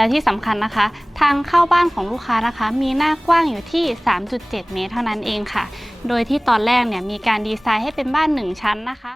แล้วที่สำคัญนะคะ ทางเข้าบ้านของลูกค้านะคะ มีหน้ากว้างอยู่ที่ 3.7 เมตรเท่านั้นเองค่ะ โดยที่ตอนแรกเนี่ยมีการดีไซน์ให้เป็นบ้าน 1 ชั้นนะคะ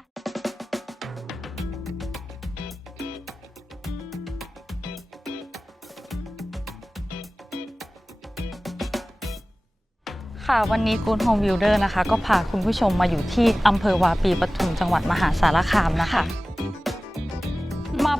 ค่ะวันนี้ Good Home Builder นะคะ ก็พาคุณผู้ชมมาอยู่ที่อำเภอวาปีปทุมจังหวัดมหาสารคามนะคะมา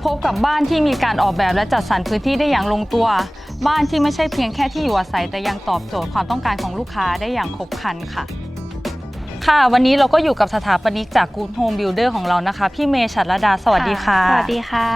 พบกับบ้านที่มีการออกแบบและจัดสรรพื้นที่ได้อย่างลงตัว บ้านที่ไม่ใช่เพียงแค่ที่อยู่อาศัยแต่ยังตอบโจทย์ความต้องการของลูกค้าได้อย่างครบครันค่ะ ค่ะ วันนี้เราก็อยู่กับสถาปนิกจาก Good Home Builder ของเรานะคะ พี่เมย์ชัดรดาสวัสดีค่ะ สวัสดีค่ะ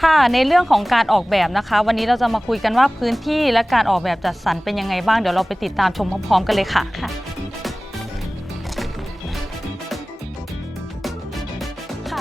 ค่ะในเรื่องของการออกแบบนะคะ วันนี้เราจะมาคุยกันว่าพื้นที่และการออกแบบจัดสรรเป็นยังไงบ้างเดี๋ยวเราไปติดตามชมพร้อม ๆ กันเลยค่ะค่ะ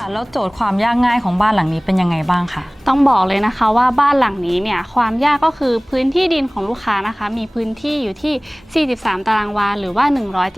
ค่ะ แล้วโจทย์ความยากง่ายของบ้านหลังนี้เป็นยังไงบ้างคะต้องบอกเลยนะคะว่าบ้านหลังนี้เนี่ยความยากก็คือพื้นที่ดินของลูกค้านะคะ มีพื้นที่อยู่ที่ 43 ตารางวา หรือว่า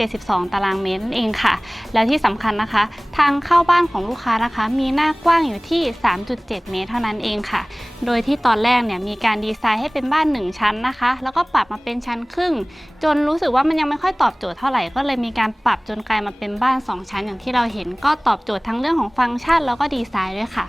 172 ตารางเมตรนั่นเองค่ะ แล้วที่สำคัญนะคะ ทางเข้าบ้านของลูกค้านะคะ มีหน้ากว้างอยู่ที่ 3.7 เมตรเท่านั้นเองค่ะ โดยที่ตอนแรกเนี่ยมีการดีไซน์ให้เป็นบ้าน 1 ชั้นนะคะ แล้วก็ปรับมาเป็นชั้นครึ่ง จนรู้สึกว่ามันยังไม่ค่อยตอบโจทย์เท่าไหร่ก็เลยมีการปรับจนกลายมาเป็นบ้าน 2 ชั้นอย่างที่เราเห็นก็ตอบโจทย์ทั้งเรื่องของฟังก์ชันแล้วก็ดีไซน์ด้วยค่ะ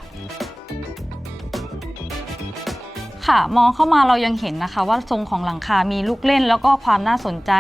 ค่ะ มองเข้ามาเรายังเห็นนะคะ ว่าทรงของหลังคา มีลูกเล่นแล้วก็ความน่าสนใจ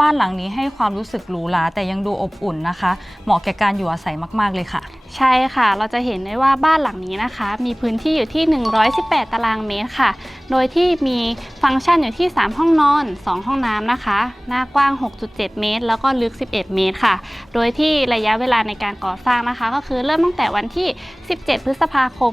บ้านหลังนี้ให้ความรู้สึกหรูหราแต่ยังดูอบอุ่นนะคะ เหมาะแก่การอยู่อาศัยมาก ๆ เลยค่ะ ใช่ค่ะ เราจะเห็นได้ว่าบ้านหลังนี้นะคะ มีพื้นที่อยู่ที่ 118 ตารางเมตรค่ะ โดยที่มีฟังก์ชันอยู่ที่ 3 ห้องนอน 2 ห้องน้ำนะคะ หน้ากว้าง 6.7 เมตร แล้วก็ลึก 11 เมตรค่ะ โดยที่ระยะเวลาในการก่อสร้างนะคะ ก็คือเริ่มตั้งแต่วันที่ 17 พฤษภาคม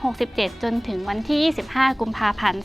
2567 จนถึงวันที่ 25 กุมภาพันธ์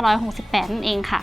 2568 นั่นเองค่ะ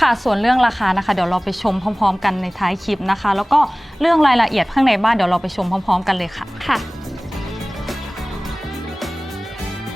ค่ะส่วนเรื่องราคานะคะ เดี๋ยวเราไปชมพร้อม ๆ กันในท้ายคลิปนะคะ แล้วก็เรื่องรายละเอียดข้างในบ้านเดี๋ยวเราไปชมพร้อม ๆ กันเลยค่ะ ค่ะ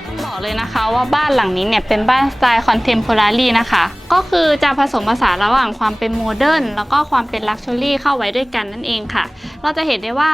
ต้องบอกเลยนะคะว่าบ้านหลังนี้เนี่ยเป็นบ้านสไตล์คอนเทมพอรารีนะคะ ก็คือจะผสมผสานระหว่างความเป็นโมเดิร์นแล้วก็ความเป็นลักชัวรี่เข้าไว้ด้วยกันนั่นเองค่ะ เราจะเห็นได้ว่า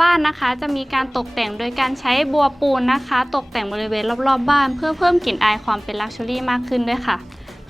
บ้านนะคะจะมีการตกแต่งโดยการใช้บัวปูนนะคะ ตกแต่งบริเวณรอบๆบ้าน เพื่อเพิ่มกลิ่นอายความเป็นลักชัวรี่มากขึ้นด้วยค่ะ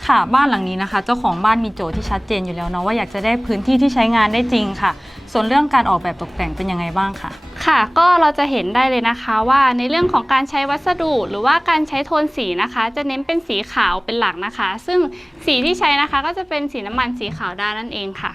ค่ะบ้านหลังนี้นะคะ เจ้าของบ้านมีโจทย์ที่ชัดเจนอยู่แล้วเนาะว่าอยากจะได้พื้นที่ที่ใช้งานได้จริงค่ะ ส่วนเรื่องการออกแบบตกแต่งเป็นยังไงบ้างคะค่ะ ก็เราจะเห็นได้เลยนะคะว่าในเรื่องของการใช้วัสดุหรือว่าการใช้โทนสีนะคะ จะเน้นเป็นสีขาวเป็นหลักนะคะ ซึ่งสีที่ใช้นะคะก็จะเป็นสีน้ำมันสีขาวด้านนั่นเองค่ะ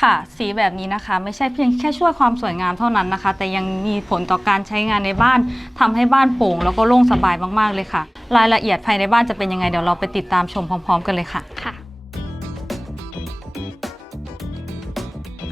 ค่ะ สีแบบนี้นะคะ ไม่ใช่เพียงแค่ช่วยความสวยงามเท่านั้นนะคะ แต่ยังมีผลต่อการใช้งานในบ้านทำให้บ้านโปร่งแล้วก็โล่งสบายมากๆเลยค่ะ รายละเอียดภายในบ้านจะเป็นยังไงเดี๋ยวเราไปติดตามชมพร้อม ๆ กันเลยค่ะ ค่ะ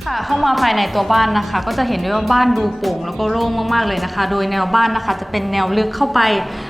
ค่ะ เข้ามาภายในตัวบ้านนะคะ ก็จะเห็นได้ว่าบ้านดูโปร่งแล้วก็โล่งมากๆเลยนะคะ โดยแนวบ้านนะคะ จะเป็นแนวลึกเข้าไป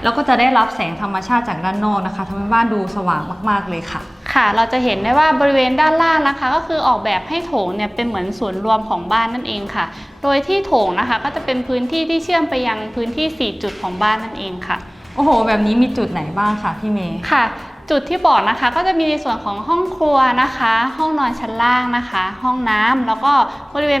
แล้วก็จะได้รับแสงธรรมชาติจากด้านนอกนะคะทำให้บ้านดูสว่างมากๆเลยค่ะ ค่ะ เราจะเห็นได้ว่าบริเวณด้านล่างนะคะ ก็คือออกแบบให้โถงเนี่ยเป็นเหมือนส่วนรวมของบ้านนั่นเองค่ะ โดยที่โถงนะคะ ก็จะเป็นพื้นที่ที่เชื่อมไปยังพื้นที่ 4 จุดของบ้านนั่นเองค่ะ โอ้โห แบบนี้มีจุดไหนบ้างคะพี่เมย์ค่ะ จุดที่บอกนะคะ ก็จะมีในส่วนของห้องครัวนะคะ ห้องนอนชั้นล่างนะคะ ห้องน้ำแล้วก็บริเวณ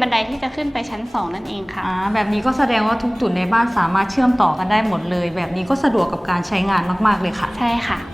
บันไดที่จะขึ้นไปชั้น 2 นั่นเองค่ะอ่าแบบนี้ก็แสดงว่าทุกจุดในบ้านสามารถเชื่อมต่อกันได้หมดเลย แบบนี้ก็สะดวกกับการใช้งานมาก ๆเลยค่ะ ใช่ค่ะพื้น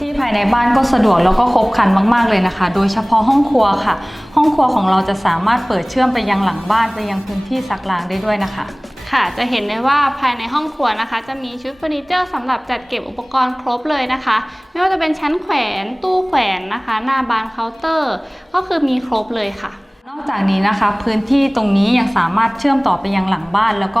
ที่ภายในบ้านก็สะดวกแล้วก็ครบครันมากๆเลยนะคะ โดยเฉพาะห้องครัวค่ะ ห้องครัวของเราจะสามารถเปิดเชื่อมไปยังหลังบ้านไปยังพื้นที่ซักล้างได้ด้วยนะคะ ค่ะ จะเห็นได้ว่าภายในห้องครัวนะคะ จะมีชุดเฟอร์นิเจอร์สำหรับจัดเก็บอุปกรณ์ครบเลยนะคะ ไม่ว่าจะเป็นชั้นแขวนตู้แขวนนะคะ หน้าบานเคาน์เตอร์ ก็คือมีครบเลยค่ะ อกจากนี้นะคะ พื้นที่ตรงนี้ยังสามารถเชื่อมต่อไปยังหลังบ้าน แล้วก็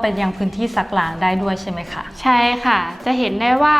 ไปยังพื้นที่ซักล้างได้ด้วยใช่ไหมคะใช่ค่ะ จะเห็นได้ว่า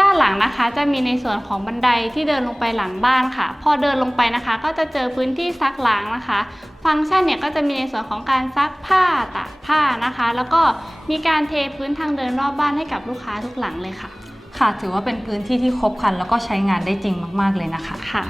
ด้านหลังนะคะ จะมีในส่วนของบันไดที่เดินลงไปหลังบ้านค่ะ พอเดินลงไปนะคะ ก็จะเจอพื้นที่ซักล้างนะคะ ฟังก์ชันเนี่ยก็จะมีในส่วนของการซักผ้าตากผ้านะคะ แล้วก็มีการเทพื้นทางเดินรอบบ้านให้กับลูกค้าทุกหลังเลยค่ะ ค่ะ ถือว่าเป็นพื้นที่ที่ครบครันแล้วก็ใช้งานได้จริงมาก ๆเลยนะคะค่ะ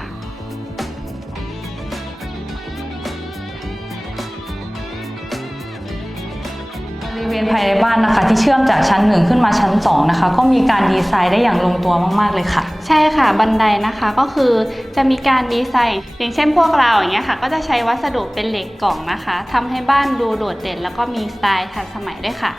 ริเวณภายในบ้านนะคะ ที่เชื่อมจากชั้นหนึ่งขึ้นมาชั้นสองนะคะ ก็มีการดีไซน์ได้อย่างลงตัวมาก ๆ เลยค่ะ ใช่ค่ะบันไดนะคะก็คือจะมีการดีไซน์ อย่างเช่นพวกเราอย่างเงี้ยค่ะ ก็จะใช้วัสดุเป็นเหล็กกล่องนะคะทำให้บ้านดูโดดเด่น แล้วก็มีสไตล์ทันสมัยด้วยค่ะ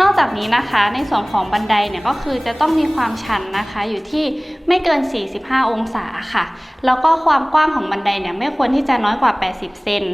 นอกจากนี้นะคะในส่วนของบันไดเนี่ยก็คือจะต้องมีความชันนะคะอยู่ที่ไม่เกิน 45 องศาค่ะ แล้วก็ความกว้างของบันไดเนี่ยไม่ควรที่จะน้อยกว่า 80 เซน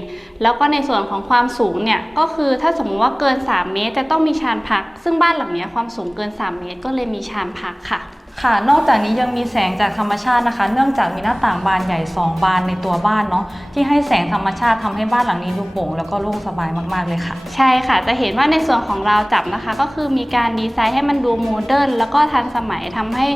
แล้วก็ในส่วนของความสูงเนี่ยก็คือถ้าสมมติว่าเกิน 3 เมตร จะต้องมีชานพัก ซึ่งบ้านหลังนี้ความสูงเกิน 3 เมตร ก็เลยมีชานพักค่ะ ค่ะ นอกจากนี้ยังมีแสงจากธรรมชาตินะคะ เนื่องจากมีหน้าต่างบานใหญ่ 2 บานในตัวบ้านเนาะที่ให้แสงธรรมชาติทำให้บ้านหลังนี้ดูโปร่งแล้วก็โล่งสบายมากๆเลยค่ะ ใช่ค่ะ จะเห็นว่าในส่วนของราวจับนะคะ ก็คือมีการดีไซน์ให้มันดูโมเดิร์นแล้วก็ทันสมัยทำให้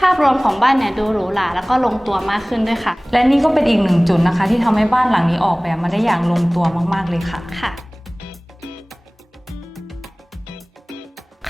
ภาพรวมของบ้านเนี่ยดูหรูหราแล้วก็ลงตัวมากขึ้นด้วยค่ะ และนี่ก็เป็นอีกหนึ่งจุดนะคะ ที่ทำให้บ้านหลังนี้ออกแบบมาได้อย่างลงตัวมาก ๆเลยค่ะค่ะ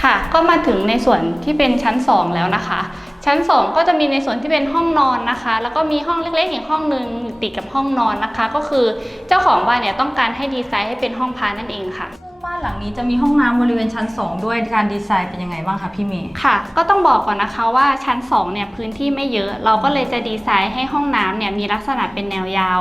ค่ะ ก็มาถึงในส่วนที่เป็นชั้น 2 แล้วนะคะ ชั้น 2 ก็จะมีในส่วนที่เป็นห้องนอนนะคะ แล้วก็มีห้องเล็กๆอีกห้องหนึ่งอยู่ติดกับห้องนอนนะคะ ก็คือเจ้าของบ้านเนี่ยต้องการให้ดีไซน์ให้เป็นห้องพานั่นเองค่ะซึ่งบ้านหลังนี้จะมีห้องน้ำบริเวณชั้น 2 ด้วยการดีไซน์เป็นยังไงบ้างคะพี่เมย์ค่ะ ก็ต้องบอกก่อนนะคะว่าชั้น2เนี่ยพื้นที่ไม่เยอะ เราก็เลยจะดีไซน์ให้ห้องน้ำเนี่ยมีลักษณะเป็นแนวยาว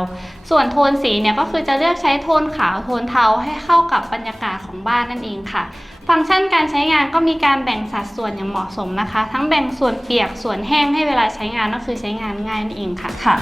ส่วนโทนสีเนี่ยก็คือจะเลือกใช้โทนขาวโทนเทาให้เข้ากับบรรยากาศของบ้านนั่นเองค่ะ ฟังก์ชันการใช้งานก็มีการแบ่งสัดส่วนอย่างเหมาะสมนะคะ ทั้งแบ่งส่วนเปียกส่วนแห้งให้เวลาใช้งานก็คือใช้งานง่ายนั่นเองค่ะ ค่ะ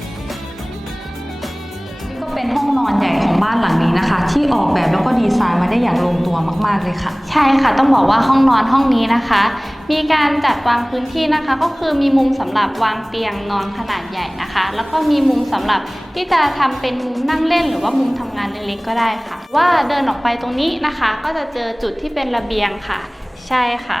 นี่ก็เป็นห้องนอนใหญ่ของบ้านหลังนี้นะคะ ที่ออกแบบแล้วก็ดีไซน์มาได้อย่างลงตัวมาก ๆ เลยค่ะ ใช่ค่ะ ต้องบอกว่าห้องนอนห้องนี้นะคะ มีการจัดวางพื้นที่นะคะ ก็คือมีมุมสำหรับวางเตียงนอนขนาดใหญ่นะคะ แล้วก็มีมุมสำหรับที่จะทำเป็นมุมนั่งเล่น หรือว่ามุมทำงานเล็กๆก็ได้ค่ะ ว่าเดินออกไปตรงนี้นะคะ ก็จะเจอจุดที่เป็นระเบียงค่ะ ใช่ค่ะ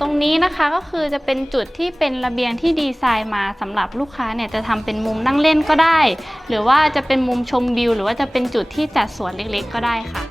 ตรงนี้นะคะก็คือจะเป็นจุดที่เป็นระเบียงที่ดีไซน์มาสำหรับลูกค้าเนี่ยจะทำเป็นมุมนั่งเล่นก็ได้ หรือว่าจะเป็นมุมชมวิว หรือว่าจะเป็นจุดที่จัดสวนเล็กๆ ก็ได้ค่ะ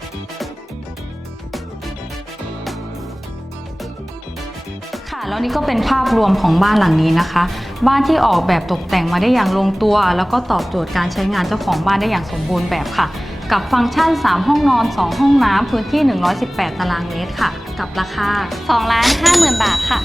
แล้วนี่ก็เป็นภาพรวมของบ้านหลังนี้นะคะ บ้านที่ออกแบบตกแต่งมาได้อย่างลงตัว แล้วก็ตอบโจทย์การใช้งานเจ้าของบ้านได้อย่างสมบูรณ์แบบค่ะ กับฟังก์ชัน 3 ห้องนอน 2 ห้องน้ำพื้นที่ 118 ตารางเมตรค่ะ กับราคา2ล้าน5หมื่นบาทค่ะ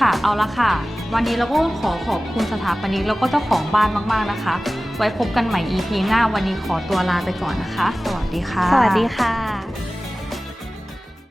ค่ะ เอาละค่ะ วันนี้เราก็ขอขอบคุณสถาปนิกแล้วก็เจ้าของบ้านมากๆนะคะ ไว้พบกันใหม่ EP หน้าวันนี้ขอตัวลาไปก่อนนะคะ สวัสดีค่ะ สวัสดีค่ะ